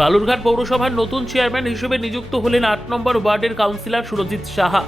বালুরঘাট পৌরসভার নতুন চেয়ারম্যান হিসেবে নিযুক্ত হলেন আট নম্বর ওয়ার্ডের কাউন্সিলর সুরজিৎ সাহা।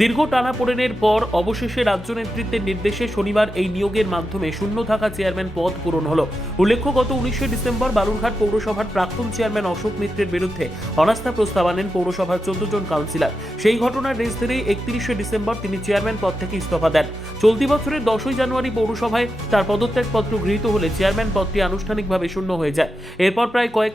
দীর্ঘ টানাপোড়েনের পর অবশেষে রাজ্য নেতৃত্বের নির্দেশে শনিবার এই নিয়োগের মাধ্যমে শূন্য থাকা চেয়ারম্যান পদ পূরণ হলো। উল্লেখ্য, গত উনিশে ডিসেম্বর বালুরঘাট পৌরসভার প্রাক্তন চেয়ারম্যান অশোক মিত্রের বিরুদ্ধে অনাস্থা প্রস্তাব আনেন পৌরসভার চোদ্দ জন কাউন্সিলর। সেই ঘটনার রেস ধরে একত্রিশে ডিসেম্বর তিনি চেয়ারম্যান পদ থেকে ইস্তফা দেন। চলতি বছরের দশই জানুয়ারি পৌরসভায় তার পদত্যাগপত্র গৃহীত হলে চেয়ারম্যান পদটি আনুষ্ঠানিকভাবে শূন্য হয়ে যায়। এরপর প্রায় কয়েক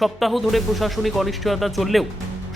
সপ্তাহ ধরে প্রশাসনিক অনিশ্চয়তা চললেও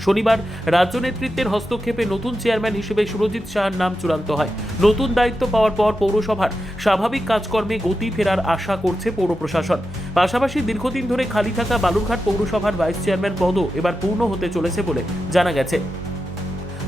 শনিবার রাজ্য নেতৃত্বের হস্তক্ষেপে নতুন চেয়ারম্যান হিসেবে সুরজিৎ শাহর নাম চূড়ান্ত হয়। নতুন দায়িত্ব পাওয়ার পর পৌরসভার স্বাভাবিক কাজকর্মে গতি ফেরার আশা করছে পৌর প্রশাসন। পাশাপাশি দীর্ঘদিন ধরে খালি থাকা বালুরঘাট পৌরসভার ভাইস চেয়ারম্যান পদও এবার পূর্ণ হতে চলেছে বলে জানা গেছে।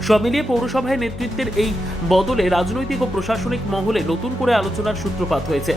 সব মিলিয়ে পৌরসভায় নেতৃত্বের এই বদলে রাজনৈতিক ও প্রশাসনিক মহলে নতুন করে আলোচনার সূত্রপাত হয়েছে।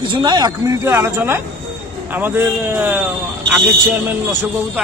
কিছু নাই, এক মিনিটের আলোচনায়। আমাদের আগের চেয়ারম্যান অশোকবাবু তো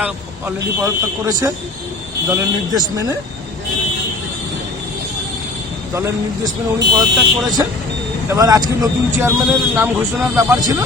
অলরেডি পদত্যাগ করেছে দলের নির্দেশ মেনে। দলের নির্দেশ মেনে উনি পদত্যাগ করেছেন। এবার আজকে নতুন চেয়ারম্যানের নাম ঘোষণার ব্যাপার ছিল।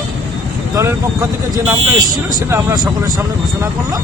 দলের পক্ষ থেকে যে নামটা এসেছিল সেটা আমরা সকলের সামনে ঘোষণা করলাম।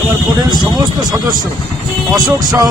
এবার বোর্ডের সমস্ত সদস্য অশোক সহ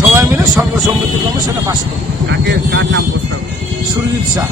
সবাই মিলে সর্বসম্মতিক্রমে সেটা পাশ করল। কাকে কার নাম প্রস্তাব সুরজিৎ শাহ।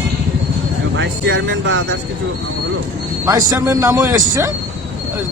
ভাইস চেয়ারম্যান বা আদার্স কিছু হলো? ভাইস চেয়ারম্যান নামও এসছে।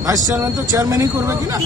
ভাইস চেয়ারম্যান তো চেয়ারম্যানই করবে কিনা?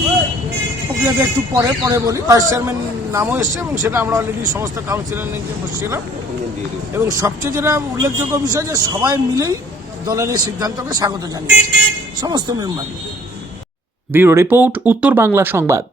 প্রক্রিয়াটা একটু পরে পরে বলি। ভাইস চেয়ারম্যান নামও এসছে এবং সেটা আমরা অলরেডি সমস্ত কাউন্সিলর নিয়ে বসছিলাম। এবং সবচেয়ে যেটা উল্লেখযোগ্য বিষয় যে সবাই মিলেই দলের এই সিদ্ধান্তকে স্বাগত জানিয়েছে, সমস্ত মেম্বার ব্যুরো রিপোর্ট, উত্তর বাংলা সংবাদ।